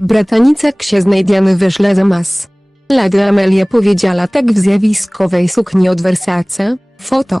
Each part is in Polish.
Bratanica księżnej Diany wyszle za mas. Lady Amelia powiedziała tak w zjawiskowej sukni od Versace, foto.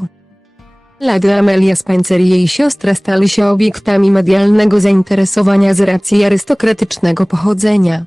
Lady Amelia Spencer i jej siostra stali się obiektami medialnego zainteresowania z racji arystokratycznego pochodzenia.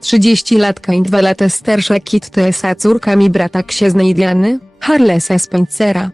30-latka i 2 lata starsza Kit Tessa córkami brata księżnej Diany, Harlesa Spencera.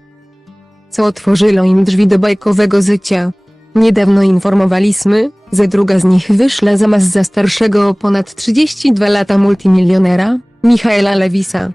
Co otworzyło im drzwi do bajkowego życia. Niedawno informowaliśmy, że druga z nich wyszła za mas za starszego o ponad 32 lata multimilionera, Michaela Lewisa.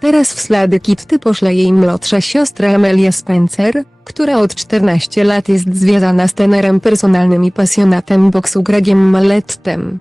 Teraz w ślady Kitty poszła jej młodsza siostra Amelia Spencer, która od 14 lat jest związana z tenerem personalnym i pasjonatem boksu Gregiem Malettem.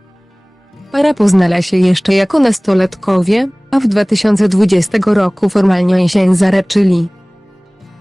Para poznała się jeszcze jako nastolatkowie, a w 2020 roku formalnie się zaraczyli.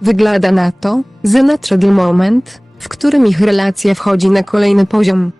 Wygląda na to, że nadszedł moment, w którym ich relacja wchodzi na kolejny poziom.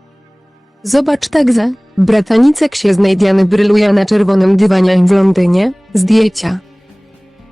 Zobacz także, bratanica księżnej Diany bryluje na czerwonym dywanie w Londynie, zdjęcia.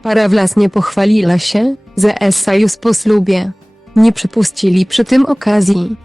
Para własnie pochwaliła się, że Essa już po ślubie. Nie przypuścili przy tym okazji.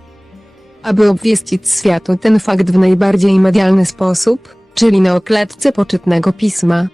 Aby obwieścić światu ten fakt w najbardziej medialny sposób, czyli na okładce poczytnego pisma.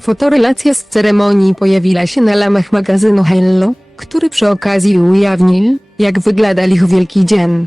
Fotorelacja z ceremonii pojawiła się na lamach magazynu Hello, który przy okazji ujawnił, jak wygląda ich wielki dzień.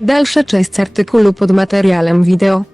Dalsza część artykułu pod materiałem wideo.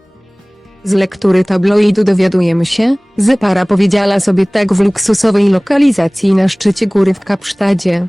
Z lektury tabloidu dowiadujemy się, że para powiedziała sobie tak w luksusowej lokalizacji na szczycie góry w Kapsztadzie.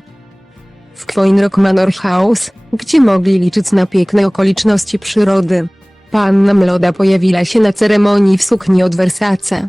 W Quoinrock Manor House, gdzie mogli liczyć na piękne okoliczności przyrody. Panna Mloda pojawiła się na ceremonii w sukni od Versace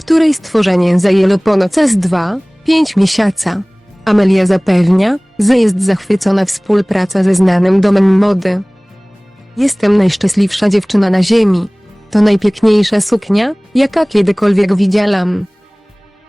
której stworzenie zajęło ponad z 2, 5 miesiąca. Amelia zapewnia, że jest zachwycona współpraca ze znanym domem mody. Jestem najszczęśliwsza dziewczyna na ziemi. To najpiękniejsza suknia, jaka kiedykolwiek widziałam.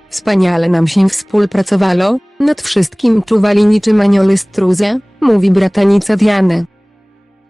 Wspaniale nam się współpracowało, nad wszystkim czuwali niczym anioły struze, mówi bratanica Diany.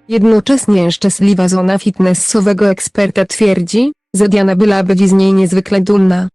Jednocześnie szczęśliwa zona fitnessowego eksperta twierdzi, że Diana byłaby z niej niezwykle dumna.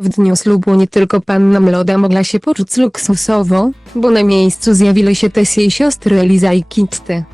W dniu ślubu nie tylko panna Mloda mogła się poczuć luksusowo, bo na miejscu zjawiły się też jej siostry Eliza i Kitty,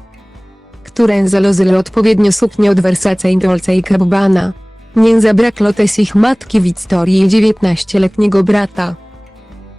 które założyły odpowiednio suknię od Versace i Dolce i Gabbana. Nie zabrakło też ich matki Wiktorii i 19-letniego brata.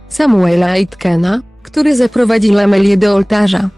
Samuela Aitkena, który zaprowadził Amelię do ołtarza.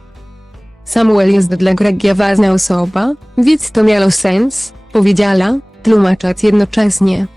Samuel jest dla Gregia ważna osoba, więc to miało sens, powiedziała, tłumacząc jednocześnie.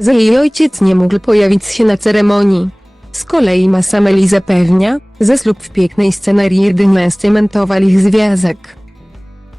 Że jej ojciec nie mógł pojawić się na ceremonii. Z kolei Masameli zapewnia, że ślub w pięknej scenerii jedynie scementował ich związek.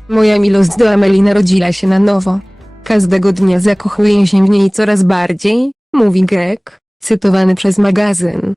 Moja miłość do Ameli narodziła się na nowo. Każdego dnia zakochuję się w niej coraz bardziej, mówi Greg, cytowany przez magazyn.